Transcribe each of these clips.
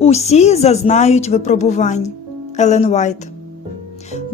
Усі зазнають випробувань. Елен Вайт.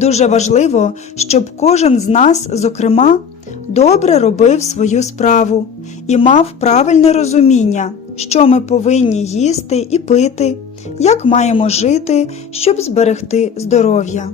Дуже важливо, щоб кожен з нас, зокрема, добре робив свою справу і мав правильне розуміння, що ми повинні їсти і пити, як маємо жити, щоб зберегти здоров'я.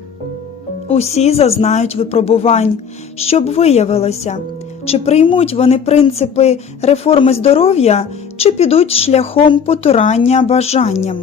Усі зазнають випробувань, щоб виявилося, чи приймуть вони принципи реформи здоров'я, чи підуть шляхом потурання бажанням.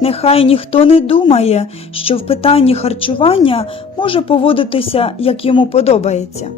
Нехай ніхто не думає, що в питанні харчування може поводитися, як йому подобається.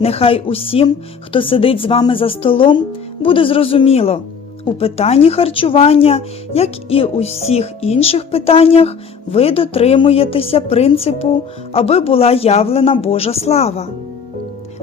Нехай усім, хто сидить з вами за столом, буде зрозуміло, у питанні харчування, як і у всіх інших питаннях, ви дотримуєтеся принципу, аби була явлена Божа слава.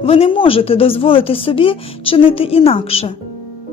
Ви не можете дозволити собі чинити інакше,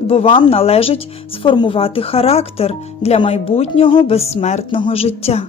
бо вам належить сформувати характер для майбутнього безсмертного життя.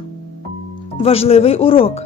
Важливий урок.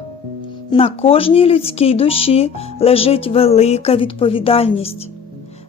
На кожній людській душі лежить велика відповідальність.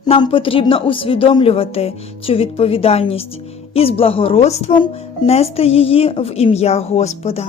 Нам потрібно усвідомлювати цю відповідальність і з благородством нести її в ім'я Господа.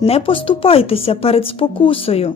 Не поступайтеся перед спокусою,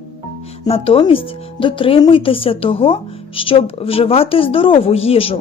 натомість дотримуйтеся того, щоб вживати здорову їжу.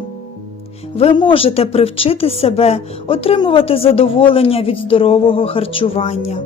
Ви можете привчити себе отримувати задоволення від здорового харчування.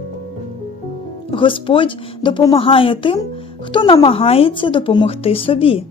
Господь допомагає тим, хто намагається допомогти собі.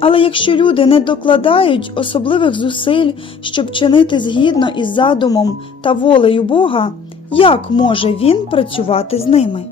Але якщо люди не докладають особливих зусиль, щоб чинити згідно із задумом та волею Бога, як може Він працювати з ними?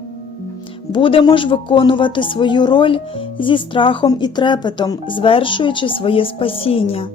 Будемо ж виконувати свою роль зі страхом і трепетом, звершуючи своє спасіння,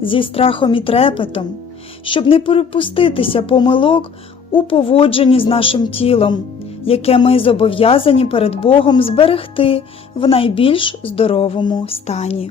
зі страхом і трепетом, щоб не перепуститися помилок у поводженні з нашим тілом, яке ми зобов'язані перед Богом зберегти в найбільш здоровому стані.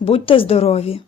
Будьте здорові!